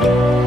Bye.